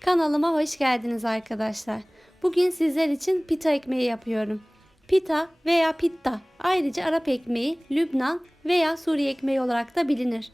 Kanalıma hoş geldiniz arkadaşlar. Bugün sizler için pita ekmeği yapıyorum. Pita veya pitta ayrıca Arap ekmeği, Lübnan veya Suriye ekmeği olarak da bilinir.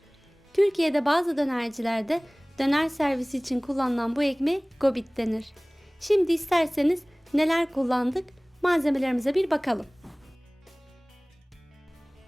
Türkiye'de bazı dönercilerde döner servisi için kullanılan bu ekmeğe gobit denir. Şimdi isterseniz neler kullandık malzemelerimize bir bakalım.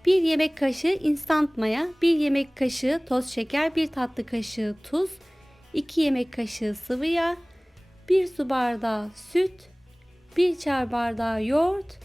1 yemek kaşığı instant maya, 1 yemek kaşığı toz şeker, 1 tatlı kaşığı tuz, 2 yemek kaşığı sıvı yağ, 1 su bardağı süt, 1 çay bardağı yoğurt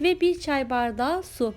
ve 1 çay bardağı su.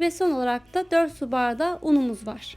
Ve son olarak da 4 su bardağı unumuz var.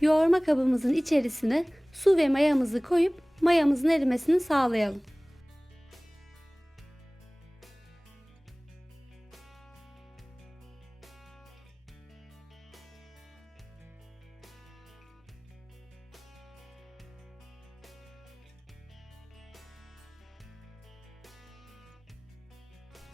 Yoğurma kabımızın içerisine su ve mayamızı koyup mayamızın erimesini sağlayalım.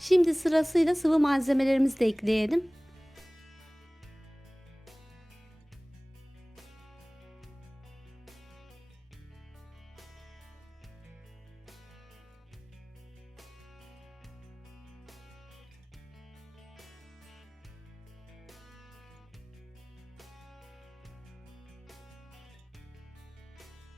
Şimdi sırasıyla sıvı malzemelerimizi de ekleyelim.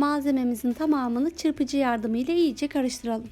Malzememizin tamamını çırpıcı yardımıyla iyice karıştıralım.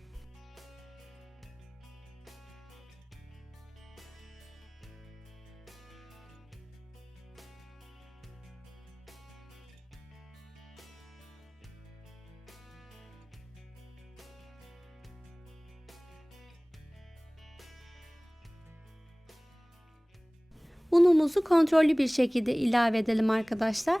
Unumuzu kontrollü bir şekilde ilave edelim arkadaşlar.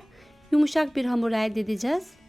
Yumuşak bir hamur elde edeceğiz.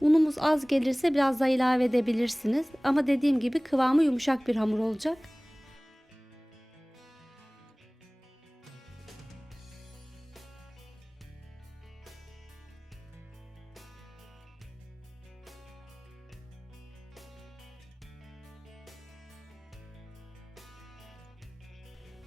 Unumuz az gelirse biraz daha ilave edebilirsiniz. Ama dediğim gibi kıvamı yumuşak bir hamur olacak.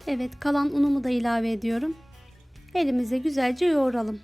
Evet kalan unumu da ilave ediyorum. Elimize güzelce yoğuralım.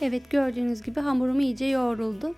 Evet gördüğünüz gibi hamurum iyice yoğruldu.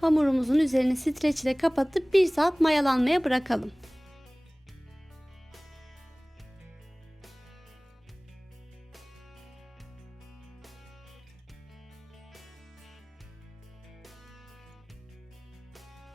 Hamurumuzun üzerini streç ile kapatıp 1 saat mayalanmaya bırakalım.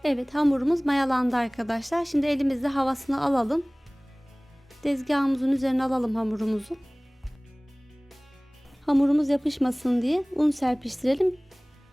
Evet hamurumuz mayalandı arkadaşlar. Şimdi elimizde havasını alalım. Tezgahımızın üzerine alalım hamurumuzu. Hamurumuz yapışmasın diye un serpiştirelim.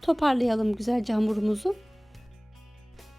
Toparlayalım güzelce hamurumuzu.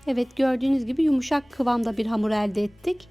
Evet gördüğünüz gibi yumuşak kıvamda bir hamur elde ettik.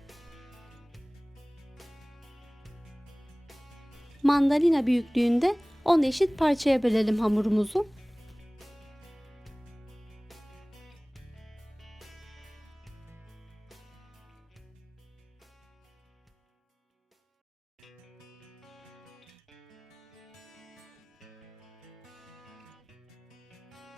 Mandalina büyüklüğünde 10 eşit parçaya bölelim hamurumuzu.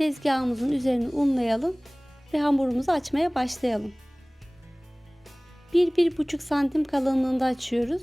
Tezgahımızın üzerini unlayalım ve hamurumuzu açmaya başlayalım. 1-1,5 santim kalınlığında açıyoruz.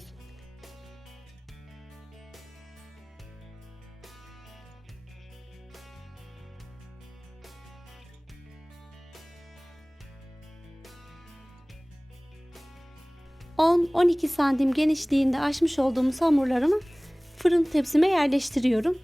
...10-12 santim genişliğinde açmış olduğumuz hamurlarımı fırın tepsime yerleştiriyorum.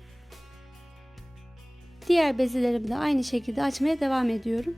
Diğer bezelerimi de aynı şekilde açmaya devam ediyorum.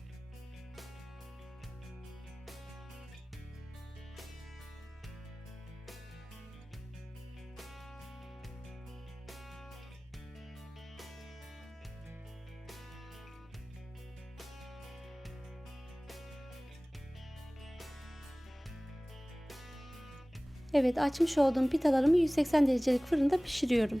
Evet açmış olduğum pitalarımı 180 derecelik fırında pişiriyorum.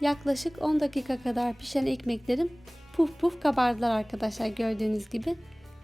Yaklaşık 10 dakika kadar pişen ekmeklerim puf puf kabardılar arkadaşlar gördüğünüz gibi.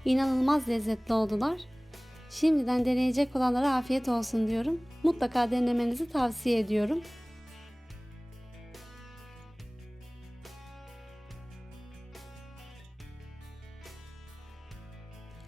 İnanılmaz lezzetli oldular. Şimdiden deneyecek olanlara afiyet olsun diyorum. Mutlaka denemenizi tavsiye ediyorum.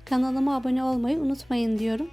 Kanalıma abone olmayı unutmayın diyorum.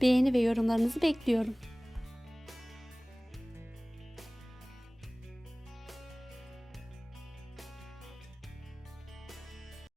Beğeni ve yorumlarınızı bekliyorum.